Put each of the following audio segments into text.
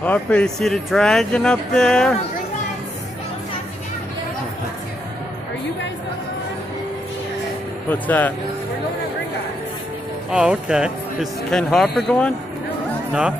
Harper, you see the dragon up there? Are you guys going on? What's that? We're going. Oh, okay. Is Ken Harper going? No?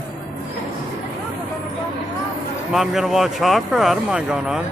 Mom gonna watch Harper? I don't mind going on.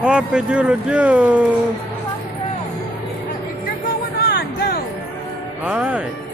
Harper doodle doo. If you're going on, go. Alright.